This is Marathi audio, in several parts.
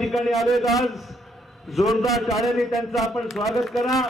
ठिकाणी आलोय आज. जोरदार टाळ्याने त्यांचं आपण स्वागत करा.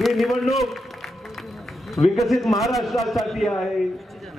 ही निवडणूक विकसित महाराष्ट्रासाठी आहे.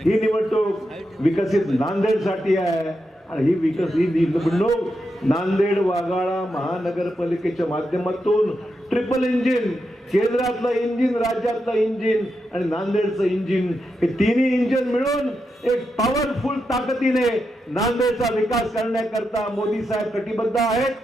ही निवडणूक विकसित नांदेडसाठी आहे. आणि ही विकसित ही निवडणूक नांदेड वाघाळा महानगरपालिकेच्या माध्यमातून ट्रिपल इंजिन केंद्रातलं इंजिन राज्यातलं इंजिन आणि नांदेडचं इंजिन. हे तिन्ही इंजिन मिळून एक पॉवरफुल ताकदीने नांदेडचा विकास करण्याकरता मोदी साहेब कटिबद्ध आहेत.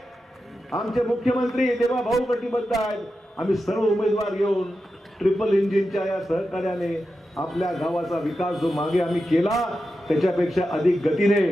आमचे मुख्यमंत्री देवा भाऊ कटिबद्ध आहेत. आम्ही सर्व उमेदवार घेऊन ट्रिपल इंजिनच्या या सहकार्याने आपल्या गावाचा विकास जो मागे आम्ही केला त्याच्यापेक्षा अधिक गतीने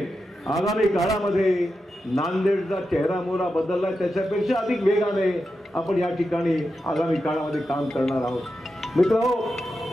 आगामी काळामध्ये नांदेडचा चेहरा मोहरा बदललाय त्याच्यापेक्षा अधिक वेगाने आपण या ठिकाणी आगामी काळामध्ये काम करणार आहोत. मित्र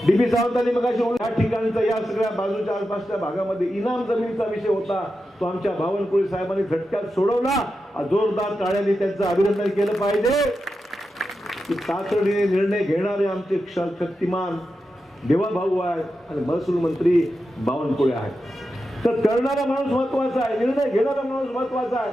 डीबी सावंतांनी मग या ठिकाणचा या सगळ्या बाजूच्या आसपासच्या भागामध्ये इनाम जमिनीचा विषय होता. तो आमच्या बावनकुळे साहेबांनी झटक्यात सोडवला. जोरदार टाळ्यांनी त्यांचं अभिनंदन केलं पाहिजे. की तातडीने निर्णय घेणारे आमचे शक्तिमान देवा भाऊ आहेत आणि महसूल मंत्री बावनकुळे आहेत. तर करणारा माणूस महत्त्वाचा आहे निर्णय घेणारा माणूस महत्त्वाचा आहे.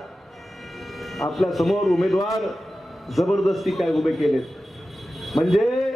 आपल्यासमोर उमेदवार जबरदस्ती काय उभे केलेत म्हणजे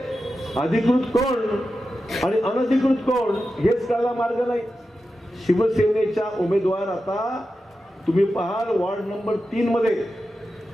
अधिकृत कोण आणि अनधिकृत कोण हेच कळायला मार्ग नाही. शिवसेनेच्या उमेदवार आता तुम्ही पाहाल वार्ड नंबर तीन मध्ये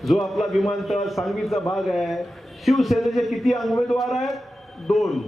जो आपला विमानतळ सांगलीचा भाग आहे. शिवसेनेचे किती उमेदवार आहेत? दोन.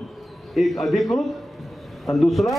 एक अधिकृत आणि दुसरा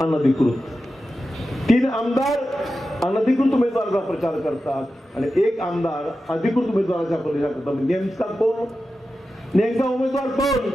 अनधिकृत. तीन आमदार अनधिकृत उमेदवाराचा प्रचार करतात. आणि एक आमदार अधिकृत उमेदवाराचा प्रचार करतात म्हणजे नेमका कोण? नेमका उमेदवार कोण?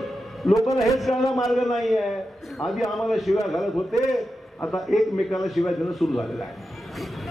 लोकांना हेच करायला मार्ग नाही आहे आधी आम्हाला शिव्या घालत होते. आता एकमेकाला शिव्या देणं सुरू झालेलं आहे.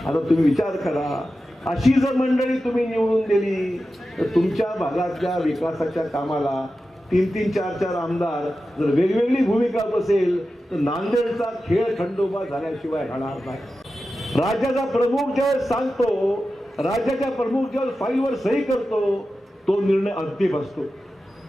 आता तुम्ही विचार करा. अशी जर मंडळी तुम्ही निवडून दिली तर तुमच्या भागातल्या विकासाच्या कामाला तीन तीन चार चार आमदार जर वेगवेगळी भूमिका बसेल तर नांदेडचा खेळ खंडोबा झाल्याशिवाय राहणार नाही. राज्याचा प्रमुख ज्यावेळेस सांगतो राज्याच्या प्रमुख ज्यावेळेस फाईलवर सही करतो तो निर्णय अंतिम असतो.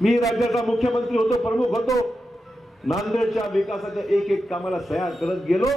मी राज्याचा मुख्यमंत्री होतो प्रमुख होतो. नांदेडच्या विकासाच्या एक एक कामाला सह्या करत गेलो.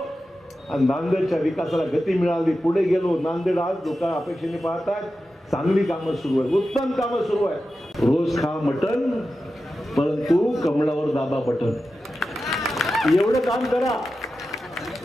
आणि नांदेडच्या विकासाला गती मिळाली पुढे गेलो नांदेड आज लोक अपेक्षेने पाहतात चांगली कामं सुरू आहे उत्तम कामं सुरू आहे रोज खा मटन परंतु कमळावर दाबा बटन. एवढं काम करा.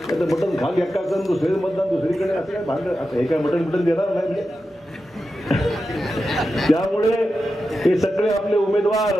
त्याचं मटन खा घ्या आणि दुसरे मतदान दुसरीकडे असं काय भांडण? असं हे काय मटन मटन देणार नाही म्हणजे? त्यामुळे हे सगळे आपले उमेदवार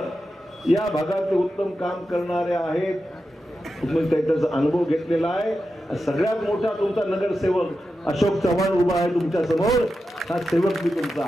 या भागातले उत्तम काम करणारे आहेत. तुम्ही त्याचा अनुभव घेतलेला आहे. सगळ्यात मोठा तुमचा नगरसेवक अशोक चव्हाण उभा आहे तुमच्यासमोर. हा सेवक मी तुमचा.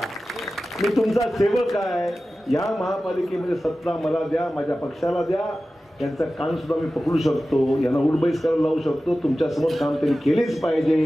मी तुमचा सेवक आहे. या महापालिकेमध्ये सत्ता मला द्या माझ्या पक्षाला द्या. यांचा कान सुद्धा मी पकडू शकतो यांना उडबैस करायला लावू शकतो. तुमच्यासमोर काम त्यांनी केलेच पाहिजे.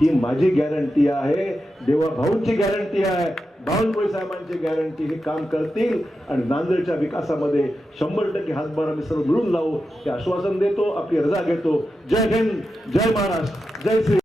ही माझी गॅरंटी आहे. देवा भाऊंची गॅरंटी आहे. बावनकुळे साहेबांची गॅरंटी हे काम करतील. आणि नांदेडच्या विकासामध्ये शंभर टक्के हातभार आम्ही सर्व मिळून लावू हे आश्वासन देतो आपली रजा घेतो. जय हिंद जय महाराष्ट्र जय श्री